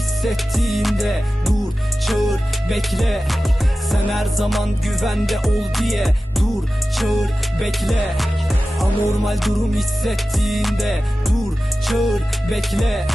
hissettiğinde Dur çağır bekle. Sen her zaman güvende ol diye Dur çağır bekle. Anormal durum hissettiğinde Dur çağır bekle.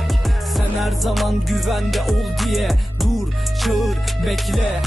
Sen her zaman güvende ol diye Dur çağır bekle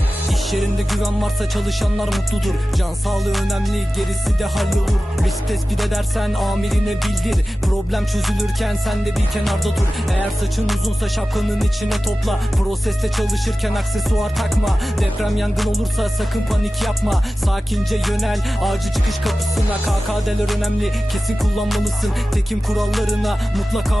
İş yerinde güven varsa çalışanlar mutludur. Can sağlığı önemli gerisi de hallolur. Risk tespit edersen amirine bildir. Problem çözülürken sen de bir kenarda dur. Eğer saçın uzunsa şapkanın içine topla. Proseste çalışırken aksesuar takma. Deprem yangın olursa sakın panik yapma. Sakince yönel acil çıkış kapısına. KKD'ler önemli kesin kullanmalısın. Tekim kurallarına mutlaka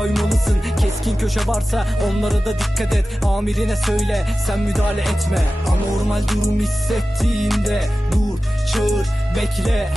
uymalısın. Keskin köşe varsa onlara da dikkat et. Amirine söyle sen müdahale etme Anormal durum hissettiğinde Dur çağır bekle.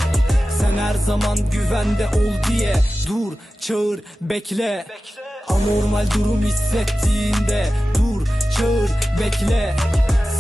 Sen her zaman güvende ol diye Dur çağır bekle. Anormal durum hissettiğinde Dur çağır bekle.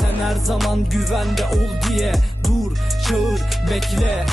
Sen her zaman güvende ol diye Dur çağır bekle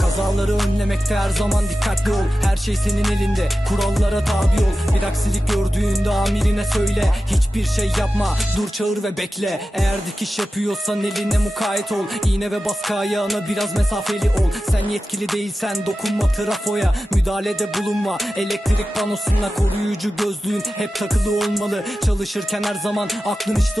Kazaları önlemekte her zaman dikkatli ol. Her şey senin elinde kurallara tabi ol. Bir aksilik gördüğünde amirine söyle. Hiçbir şey yapma dur çağır ve bekle. Eğer dikiş yapıyorsan eline mukayyet ol. İğne ve baskı ayağına biraz mesafeli ol. Sen yetkili değilsen dokunma trafoya. Müdahalede bulunma elektrik panosuna Koruyucu gözlüğün hep takılı olmalı. Çalışırken her zaman aklın işte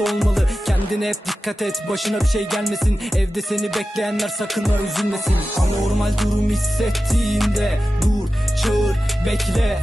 olmalı. Kendine hep dikkat et başına bir şey gelmesin. Evde seni bekleyenler sakın ha üzülmesin. Anormal durum hissettiğinde Dur çağır bekle.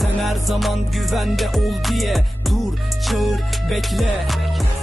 Sen her zaman güvende ol diye Dur çağır bekle.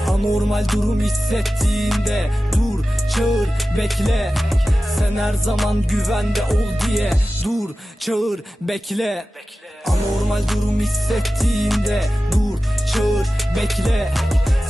Anormal durum hissettiğinde Dur çağır bekle. Sen her zaman güvende ol diye Dur çağır bekle. Anormal durum hissettiğinde Dur çağır bekle.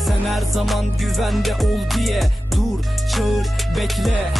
Sen her zaman güvende ol diye Dur çağır bekle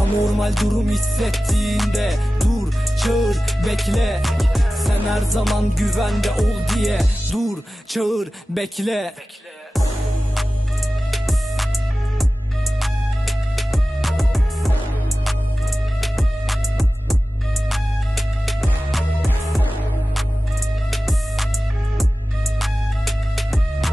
Anormal durum hissettiğinde Dur çağır bekle. Sen her zaman güvende ol diye Dur çağır bekle